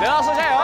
刘老师加油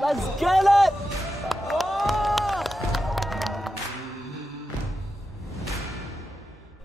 ！Let's get it！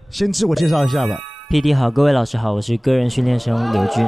先自我介绍一下吧。PD 好，各位老师好，我是个人训练生刘军。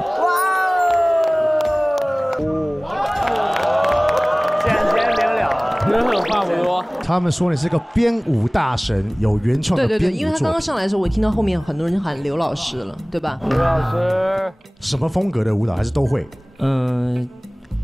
哇哦！简洁明了，人狠话不多。他们说你是个编舞大神，有原创的对对对，因为他刚刚。上来的时候，我听到后面很多人喊刘老师了，对吧？刘老师，什么风格的舞蹈还是都会？嗯，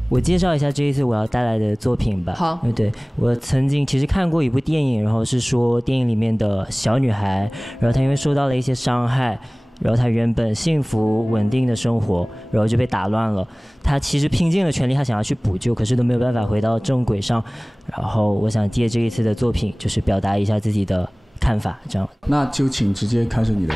我介绍一下这一次我要带来的作品吧。好对对，我曾经其实看过一部电影，然后是说电影里面的小女孩，然后她因为受到了一些伤害。然后他原本幸福稳定的生活，然后就被打乱了。他其实拼尽了全力，他想要去补救，可是都没有办法回到正轨上。然后我想借这一次的作品，就是表达一下自己的看法，这样。那就请直接开始你的。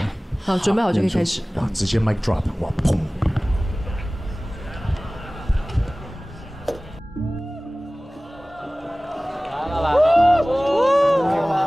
好，准备好就可以开始。哇，直接 mic drop，哇，砰！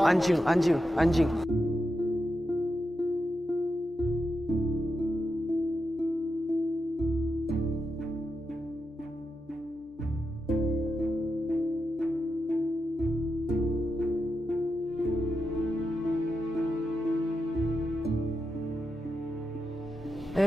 安静，安静，安静。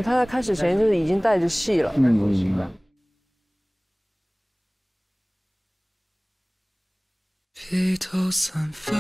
他在开始前就是已经带着戏了。披头散发，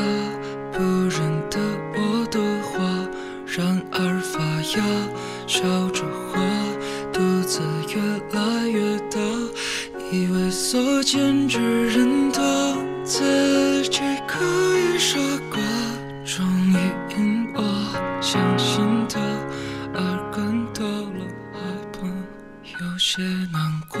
些难过，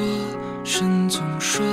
神总说。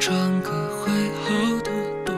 唱歌会好得多，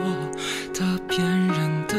他骗人的，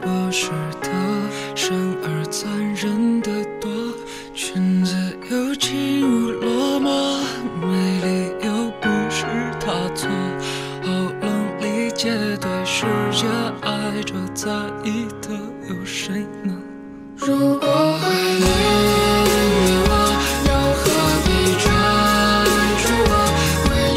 不是的，生而残忍的多，裙子又轻如落寞，美丽又不是他错，喉咙里结对世界爱着在意的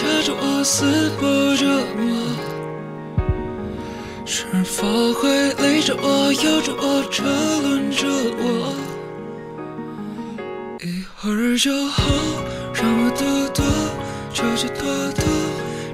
掐着我、撕破着我？是否会勒着我、咬着我、车轮着我？一会儿就好，让我躲躲，求求躲躲，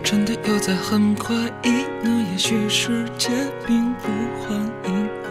真的有在很怀疑呢？也许世界并不欢迎我。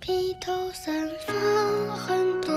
披头散发，很多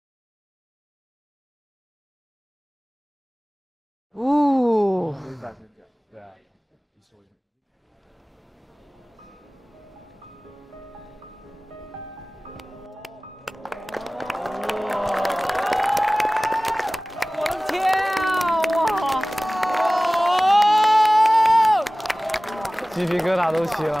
皮疙瘩都起了。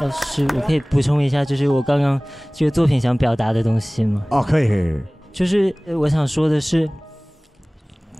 老师，我可以补充一下，就是我刚刚这个作品想表达的东西吗？哦，可以可以，就是呃我想说的是，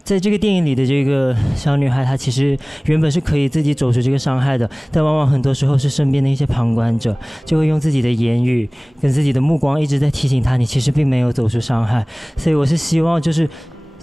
在这个电影里的这个小女孩，她其实原本是可以自己走出这个伤害的，但往往很多时候是身边的一些旁观者就会用自己的言语跟自己的目光一直在提醒她，你其实并没有走出伤害。所以我是希望就是。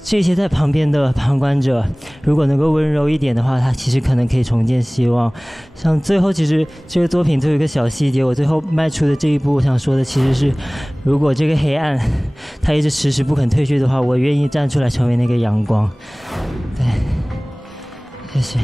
这些在旁边的旁观者，如果能够温柔一点的话，他其实可能可以重建希望。像最后，其实这个作品最后一个小细节，我最后迈出的这一步，我想说的其实是，如果这个黑暗它一直迟迟不肯退去的话，我愿意站出来成为那个阳光。对，谢谢。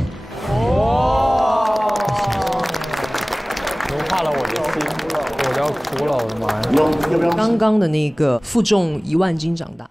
融化了我的心，我要哭了，我的妈呀！刚刚的那个负重一万斤长大，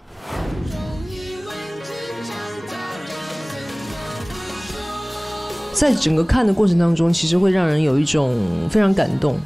在整个看的过程当中，其实会让人有一种非常感动，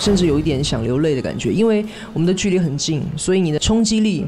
甚至有一点想流泪的感觉。因为我们的距离很近，所以你的冲击力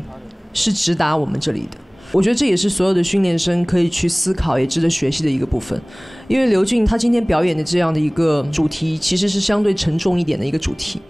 是直达我们这里的。我觉得这也是所有的训练生可以去思考，也值得学习的一个部分。因为刘俊他今天表演的这样的一个主题，其实是相对沉重一点的一个主题。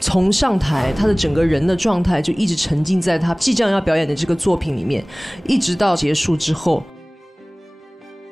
从上台，他的整个人的状态就一直沉浸在他即将要表演的这个作品里面，一直到结束之后。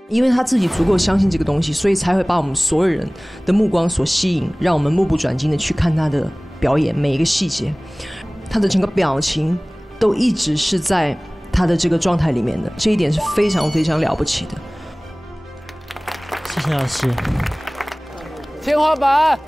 因为他自己足够相信这个东西，所以才会把我们所有人的目光所吸引，让我们目不转睛的去看他的表演每一个细节，他的整个表情都一直是在他的这个状态里面的，这一点是非常非常了不起的。谢谢老师。天花板，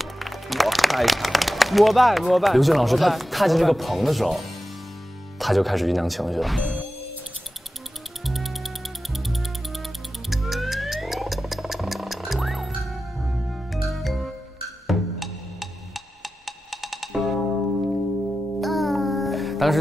我太强了。我办我办。刘俊老师他踏进这个棚的时候，他就开始酝酿情绪了。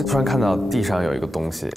突然看到地上有一个东西，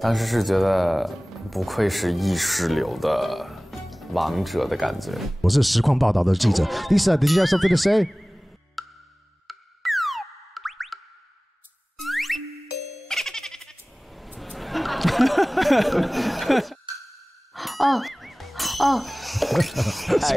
当时是觉得不愧是意识流的王者的感觉。我是实况报道的记者，Lisa，Did you have something to say？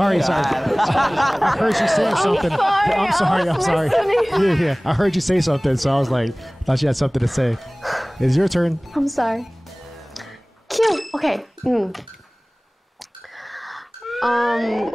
sorry, sorry. I heard you say something. I'm sorry, I'm sorry. Yeah, yeah. I heard you say something, so I was like, thought you had something to say. It's your turn. I'm sorry. Q. OK，嗯，嗯，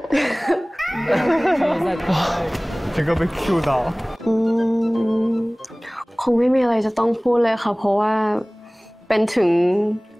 整个被 Q 到。อืมคงไม่มีอะไรจะต้องพูดเลยค่ะ เพราะว่าเป็นถึง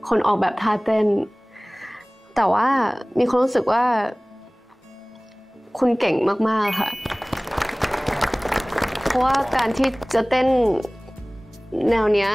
คนออกแบบท่าเต้น แต่ว่ามีความรู้สึกว่า คุณเก่งมาก ๆ ค่ะ เพราะว่าการที่จะเต้นแนวเนี้ย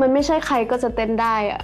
มันไม่ใช่ใครก็จะเต้นได้อะ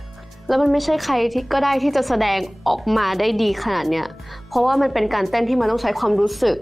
แล้วมันไม่ใช่ใครที่ก็ได้ที่จะแสดงออกมาได้ดีขนาดเนี้ย เพราะว่ามันเป็นการเต้นที่มันต้องใช้ความรู้สึก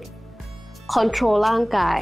คอนโทรลร่างกาย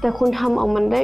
แต่คุณทำออกมันได้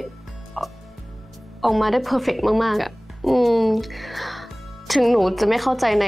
ออกมาได้เพอร์เฟกมากๆอะอืมถึงหนูจะไม่เข้าใจใน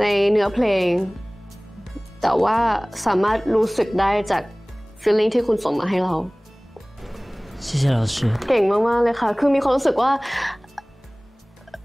ในเนื้อเพลง แต่ว่าสามารถรู้สึกได้จาก feeling ที่คุณส่งมาให้เรา 谢谢老师。 เก่งมาก ๆ เลยค่ะ คือมีความรู้สึกว่า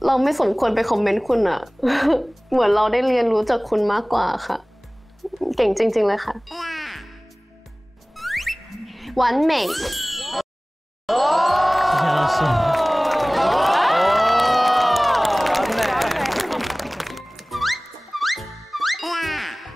เราไม่สมควรไปคอมเมนต์คุณอะ เหมือนเราได้เรียนรู้จากคุณมากกว่าค่ะ เก่งจริง ๆ เลยค่ะ หวานเหม่ง 谢谢老师。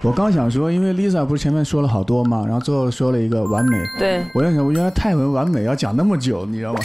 我刚想说，因为 Lisa 不是前面说了好多嘛，然后最后说了一个完美。对，我在想，我原来泰文完美要讲那么久，你知道吗？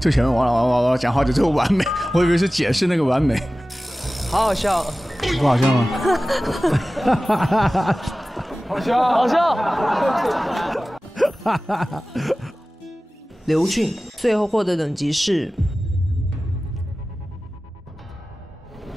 就前面完了完了完了讲好久，最后完美，我以为是解释那个完美，好好笑。不好笑吗？好笑，好笑。刘俊最后获得等级是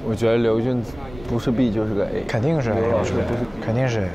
我觉得刘俊不是 B 就是个 A，肯定是 A，老师不是，肯定是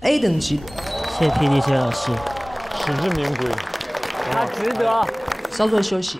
A。A 等级，谢谢 PDC 老师。实至名归，他值得。稍作休息，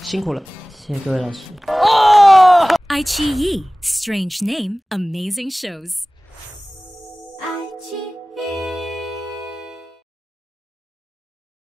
辛苦了。谢谢各位老师。哦，爱奇艺，Strange Name，Amazing Shows。